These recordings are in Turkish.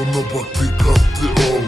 Yoluna bak dikkatli ol.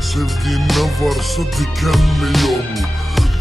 Sevdiğin ne varsa dikenli yol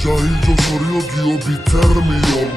Cahilce soruyor diyor biter mi yol?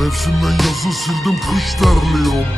Mevsimden yazı sildim kış terliyorum.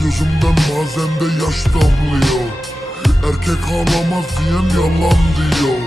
Gözümden bazen de yaş damlıyor. Erkek ağlamaz diyen yalan diyor.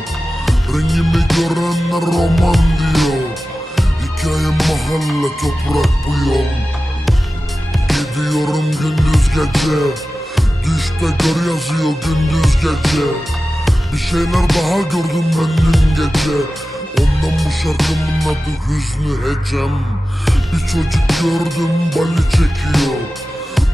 Rengimi görenler roman diyor. Hikayem mahalle toprak bu yol. Gidiyorum gündüz gece Gör yazıyor gündüz gece. Bir şeyler daha gördüm ben dün gece. Ondan bu şarkımın adı Hüznü Hecem Bir çocuk gördüm bali çekiyor.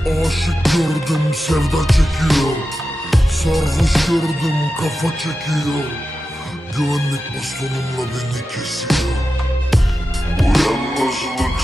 Aşık gördüm sevda çekiyor. Sarhoş gördüm kafa çekiyor. Güvenlik bastonumla beni kesiyor. Bu yalnızlık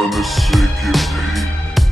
tanesi gibi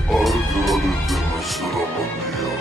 ardı ardına sıralanıyor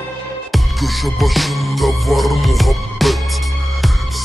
Köşe başında var muhabbet.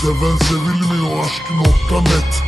Seven sevilmiyor aşk nokta net.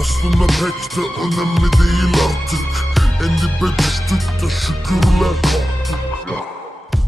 Aslında pek de önemli değil artık. En dibe düştük de şükürler kalktık.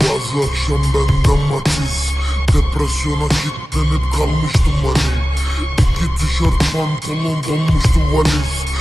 Bazı akşam bende matiz. Depresyona kilitlenip kalmıştım hani. İki tişört pantolon dolmuştu valiz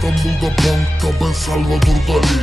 İstanbul'da bankta ben Salvador Dali.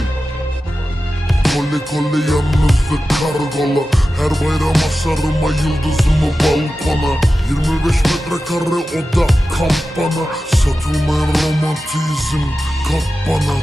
Kole kole yalnızlık kargola Her bayram asarıma yıldızımı balkona. 25 metrekare oda kamp bana Satılmayan romantizm kap bana.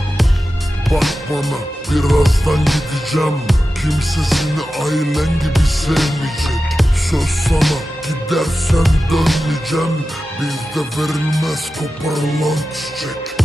Bak bana birazdan gideceğim. Kimse seni ailen gibi sevmeyecek. Söz sana gidersen dönmeyeceğim. Bizde verilmez koparılan çiçek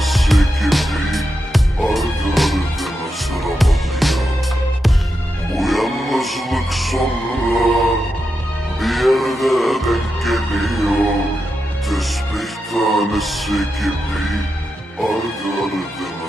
tanesi gibi ardı ardına Bu yalnızlık sonra bir yerde denk geliyor. Tesbih tanesi gibi ardı ardına